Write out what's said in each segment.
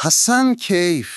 Hasankeyf,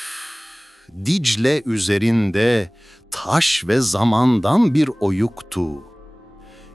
Dicle üzerinde taş ve zamandan bir oyuktu.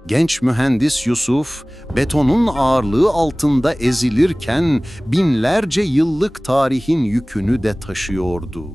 Genç mühendis Yusuf, betonun ağırlığı altında ezilirken binlerce yıllık tarihin yükünü de taşıyordu.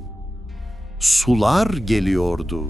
Sular geliyordu.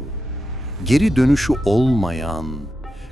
Geri dönüşü olmayan,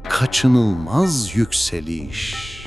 kaçınılmaz yükseliş.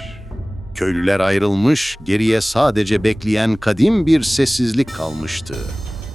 Köylüler ayrılmış, geriye sadece bekleyen kadim bir sessizlik kalmıştı.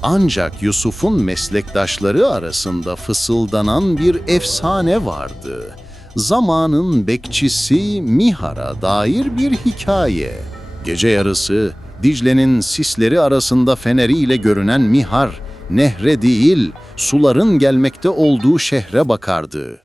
Ancak Yusuf'un meslektaşları arasında fısıldanan bir efsane vardı. Zamanın bekçisi Mihar'a dair bir hikaye. Gece yarısı Dicle'nin sisleri arasında feneriyle görünen Mihar, nehre değil, suların gelmekte olduğu şehre bakardı.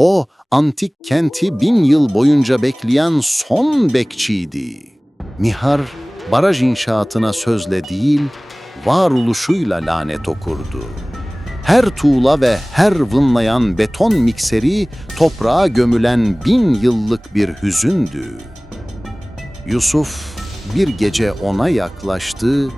O, antik kenti bin yıl boyunca bekleyen son bekçiydi. Mihar, baraj inşaatına sözle değil, varoluşuyla lanet okurdu. Her tuğla ve her vınlayan beton mikseri toprağa gömülen bin yıllık bir hüzündü. Yusuf bir gece ona yaklaştı.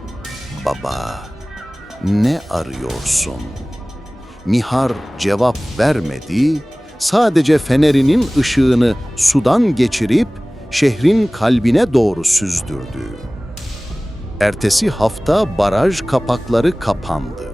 Baba, ne arıyorsun? Mihar cevap vermedi, sadece fenerinin ışığını sudan geçirip şehrin kalbine doğru süzdürdü. Ertesi hafta baraj kapakları kapandı.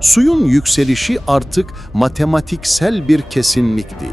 Suyun yükselişi artık matematiksel bir kesinlikti.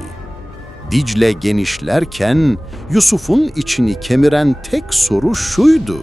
Dicle genişlerken Yusuf'un içini kemiren tek soru şuydu.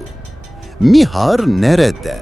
Mihar nerede?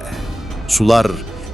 Sular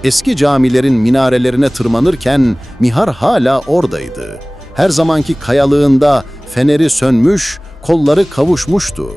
eski camilerin minarelerine tırmanırken Mihar hala oradaydı. Her zamanki kayalığında feneri sönmüş, kolları kavuşmuştu.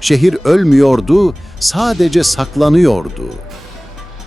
Şehir ölmüyordu, sadece saklanıyordu.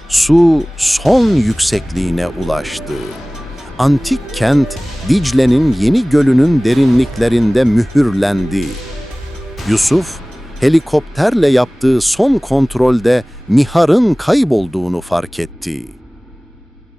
Su son yüksekliğine ulaştı. Antik kent Dicle'nin yeni gölünün derinliklerinde mühürlendi. Yusuf, helikopterle yaptığı son kontrolde Mihar'ın kaybolduğunu fark etti.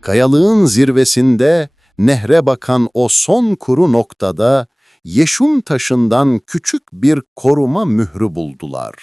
Kayalığın zirvesinde nehre bakan o son kuru noktada yeşun taşından küçük bir koruma mührü buldular.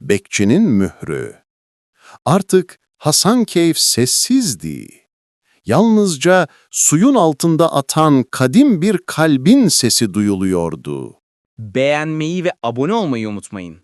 Bekçinin mührü. Artık Hasankeyf sessizdi. Yalnızca suyun altında atan kadim bir kalbin sesi duyuluyordu. Beğenmeyi ve abone olmayı unutmayın.